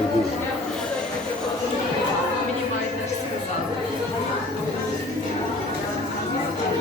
байдуже.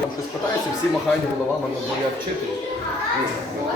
Там щось питається, всі махають головами, на моя вчитель.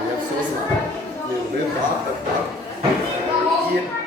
Я все знаю. Ні, вони так, так. Так,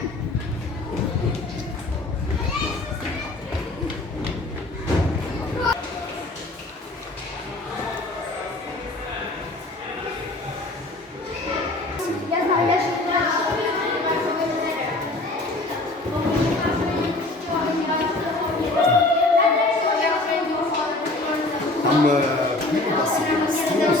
Нас є, струс,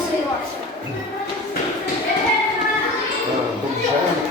е, довженко.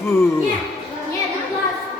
Ні, не класно.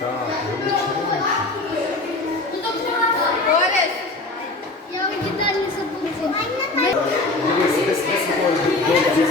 Так, величезний. Ну то класно. Борис. Я у не забуду. Дивись, десь десь такої до- до-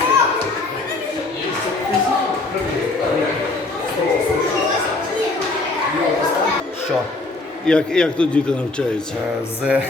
Що? Як, як тут діти навчаються? Е, з,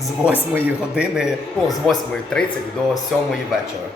з 8 години, ну, з 8.30 до 7 вечора.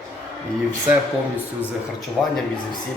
І все повністю з харчуванням і зі всім.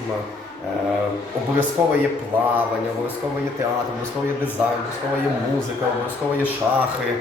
Е, обов'язково є плавання, обов'язково є театр, обов'язково є дизайн, обов'язково є музика, обов'язково є шахи.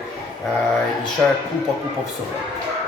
Е, і ще купа, купа всього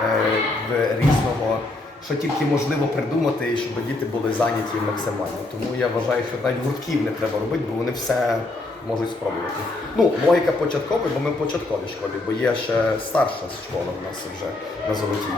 е, в різного. Що тільки можливо придумати, щоб діти були зайняті максимально. Тому я вважаю, що навіть гуртків не треба робити, бо вони все можуть спробувати. Ну, логіка початкова, бо ми в початковій школі, бо є ще старша школа в нас вже на золотій.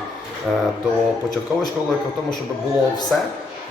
Е, то початкова школа в тому, щоб було все.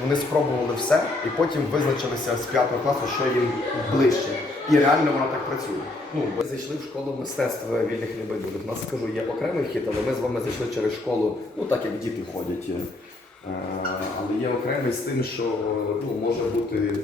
Вони спробували все і потім визначилися з п'ятого класу, що їм ближче. І реально воно так працює. Ну, ми зайшли в школу мистецтва вільних небайдужих. У нас скажу, є окремий вхід, але ми з вами зайшли через школу, ну так як діти ходять. Е, але є окремий з тим, що ну, може бути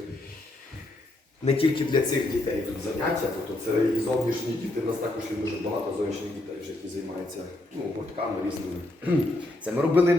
не тільки для цих дітей тут заняття, тобто це і зовнішні діти. У нас також є дуже багато зовнішніх дітей, вже які займаються ну, гуртками різними. Це ми робили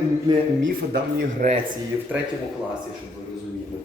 міфи давньої Греції в третьому класі, щоб ви розуміли.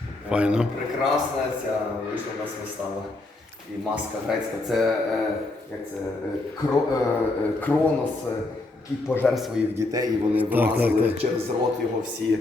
Е, Файно. Прекрасна ця вийшла у нас вистава. І маска грецька. Це е, як це е, кро, е, е, Кронос, е, який пожер своїх дітей, і вони вилазили через рот його всі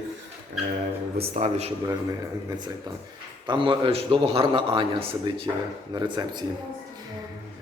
е, виставі, щоб не, не цей так. Там е, чудово гарна Аня сидить е, на рецепції.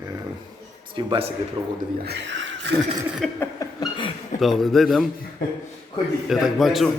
Е, співбесіди проводив я. Добре, де йдемо? Ходіть, Я так бачу.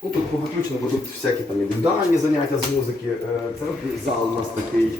Тут, ну, тут бо тут всякі там індивідуальні заняття з музики. Це зал у нас такий.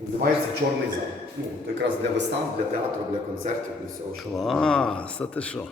Називається чорний зал. Ну, якраз для вистав, для театру, для концертів, для всього. Клас, а ти що?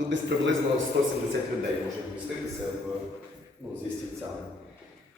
Тут десь приблизно 170 людей може вміститися в, ну, зі стільцями.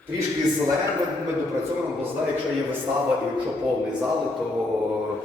Трішки зле ми, ми допрацьовуємо, бо знаю, якщо є вистава і якщо повний зал, то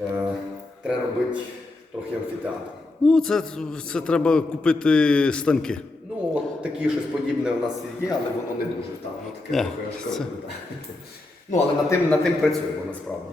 е, треба робити трохи амфітеатр. Ну, це, це треба купити станки. Ну, от такі щось подібне у нас є, але воно не дуже там. Ну, таке Е, трохи це- Ну, але над тим, над тим працюємо насправді.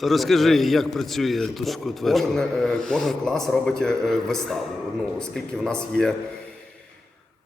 Розкажи, як працює тут Кожен, е, кожен клас робить е, виставу. Ну, оскільки в нас є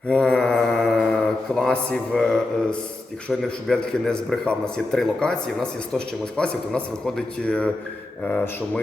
е, класів, е, якщо я не щоб не збрехав, у нас є три локації, у нас є 100 з чимось класів, то в нас виходить, е, е, що ми.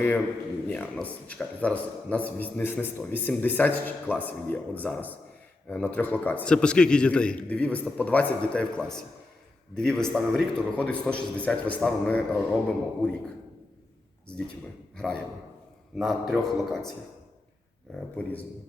Ні, у нас чекайте, зараз у нас не не 100, 80 класів є от зараз е, на трьох локаціях. Це по скільки дітей? Дві вистави по 20 дітей в класі. Дві вистави в рік, то виходить 160 вистав ми робимо у рік з дітьми, граємо на трьох локаціях е, по-різному.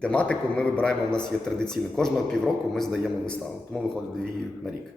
Тематику ми вибираємо, у нас є традиційно. Кожного півроку ми здаємо виставу, тому виходить дві на рік.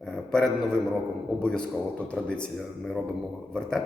Е, Перед Новим роком обов'язково то традиція. Ми робимо вертеп.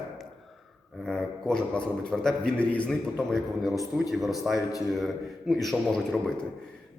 Е, Кожен клас робить вертеп, він різний по тому, як вони ростуть і виростають, е, ну і що можуть робити.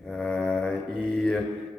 Е, І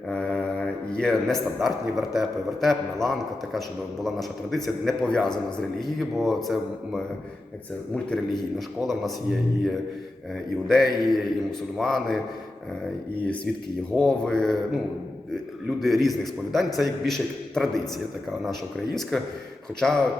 е, є нестандартні вертепи, вертеп, меланка, така, щоб була наша традиція, не пов'язана з релігією, бо це, як це мультирелігійна школа. У нас є і е, іудеї, і мусульмани, і свідки Єгови, ну, люди різних сповідань. Це як більше як традиція, така наша українська. Хоча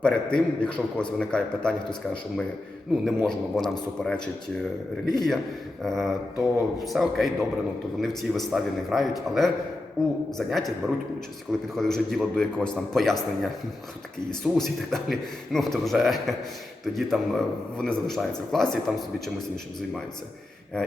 перед тим, якщо в когось виникає питання, хтось каже, що ми ну, не можемо, бо нам суперечить е, релігія, е, то все окей, добре, ну то вони в цій виставі не грають, але у заняттях беруть участь. Коли підходить вже діло до якогось там пояснення, хто такий Ісус і так далі, ну то вже тоді там е, вони залишаються в класі там собі чимось іншим займаються.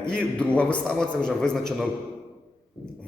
І друга вистава це вже визначено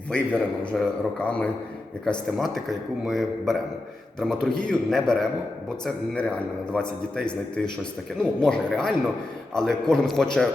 виберемо вже роками якась тематика, яку ми беремо. Драматургію не беремо, бо це нереально на 20 дітей знайти щось таке. Ну, може, реально, але кожен хоче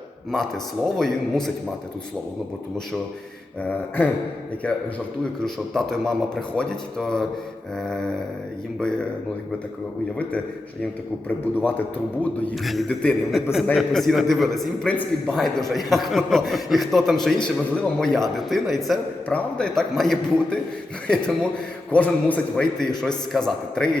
мати слово і мусить мати тут слово. Ну, бо тому що, е, як я жартую, кажу, що тато і мама приходять, то е, їм би, ну, якби так уявити, що їм таку прибудувати трубу до їхньої дитини. Вони б за нею постійно дивилися. Їм, в принципі, байдуже, як воно, і хто там що інше, важливо, моя дитина, і це правда, і так має бути. І тому кожен мусить вийти і щось сказати. Три,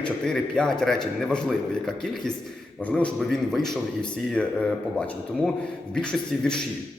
чотири, п'ять речень, неважливо, яка кількість, важливо, щоб він вийшов і всі е, побачили. Тому в більшості вірші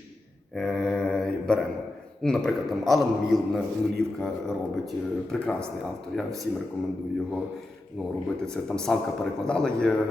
беремо. Ну, наприклад, там Алан Міл Нулівка робить е, прекрасний автор. Я всім рекомендую його ну, робити. Це там Савка перекладала, є е,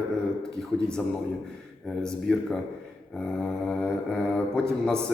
такий ходіть за мною е, збірка. Потім у нас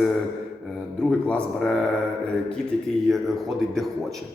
другий клас бере кіт, який ходить де хоче.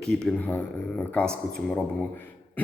Кіплінга, казку цю ми робимо.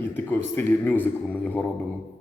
І такий в стилі мюзиклу ми його робимо.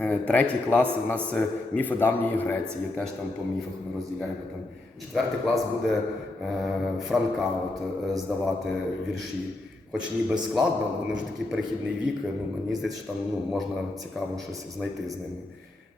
Е, Третій клас у нас е, міфи давньої Греції, теж там по міфах ми розділяємо. Там. Четвертий клас буде е, Франка от, е, здавати вірші. Хоч ніби складно, але вони вже такий перехідний вік. Ну, мені здається, що там ну, можна цікаво щось знайти з ними.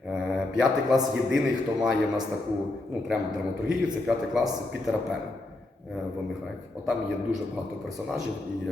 Е, П'ятий клас єдиний, хто має у нас таку ну, прямо драматургію, це п'ятий клас Пітера Пена. Е, Вони грають. Отам є дуже багато персонажів, і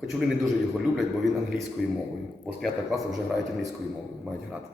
хоч вони не дуже його люблять, бо він англійською мовою. Бо з п'ятого класу вже грають англійською мовою, мають грати.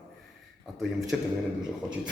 А то їм вчити вони не дуже хочуть.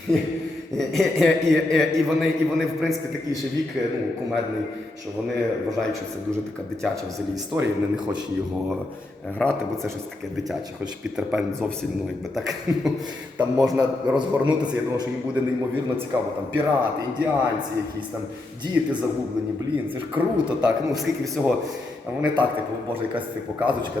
І, і, вони, в принципі, такий ще вік ну, кумедний, що вони вважають, що це дуже така дитяча взагалі історія, вони не хочуть його грати, бо це щось таке дитяче. Хоч Пітер Пен зовсім, ну якби так, ну, там можна розгорнутися. Я думаю, що їм буде неймовірно цікаво. Там пірати, індіанці, якісь там діти загублені, блін, це ж круто так. Ну скільки всього. Вони так, типу, боже, якась типу казочка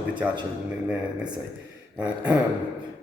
дитяча, не, не, не цей.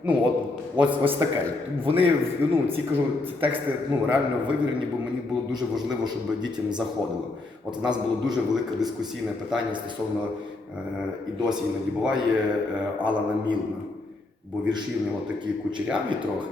Ну, от, ось, ось таке. Вони, ну, ці кажу, ці тексти ну, реально вивірені, бо мені було дуже важливо, щоб дітям заходило. От у нас було дуже велике дискусійне питання стосовно е, і досі іноді буває е, Алана Мілна, бо вірші в нього такі кучеряві трохи.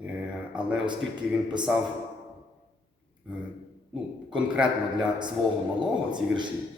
Е, але оскільки він писав е, ну, конкретно для свого малого ці вірші,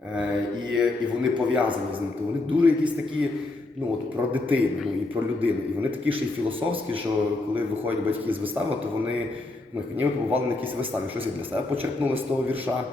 е, і, і вони пов'язані з ним, то вони дуже якісь такі ну, от, про дитину ну, і про людину. І вони такі ще й філософські, що коли виходять батьки з вистави, то вони ну, ніби побували на якійсь виставі, щось для себе почерпнули з того вірша.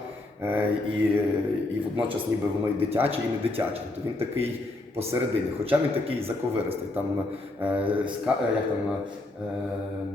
Е, і, і водночас ніби воно і дитяче, і не дитяче. То він такий посередині. Хоча він такий заковиристий. Там, е, ска, е, як там, е,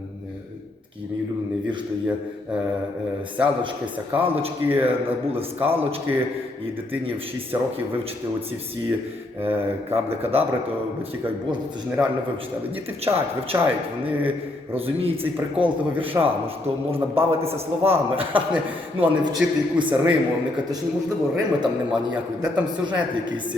такий мій улюблений вірш, то є е, е, сялочки, сякалочки, набули скалочки, і дитині в 6 років вивчити оці всі е, кабли кадабри, то батьки кажуть, боже, це ж нереально вивчити. Але діти вчать, вивчають, вони розуміють цей прикол того вірша. Ну, що можна бавитися словами, а не, ну, а не вчити якусь риму. Вони кажуть, що можливо, рими там нема ніякої, де там сюжет якийсь.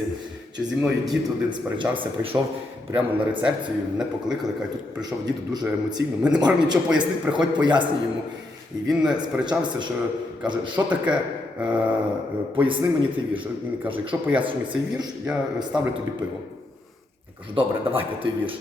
Чи зі мною дід один сперечався, прийшов прямо на рецепцію, не покликали, кажуть, тут прийшов дід дуже емоційно, ми не можемо нічого пояснити, приходь пояснюй йому. І він сперечався, що каже, що таке, поясни мені цей вірш. Він каже, якщо поясниш мені цей вірш, я е, ставлю тобі пиво. Я кажу, добре, давайте той вірш.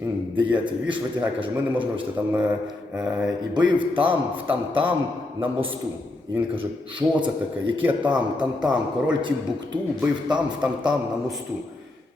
Він дає цей вірш, витягає, каже, ми не можемо вчити там е, е, і бив там, в там, там на мосту. І він каже, що це таке? Яке там, там, там, король Тімбукту бив там, в там, там на мосту.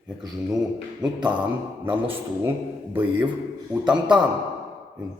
Я кажу, ну, ну там, на мосту, бив у там там.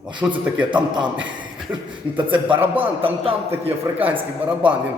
А що це таке там-там? Я кажу, «Ну, Та це барабан, там-там такий африканський барабан. Він,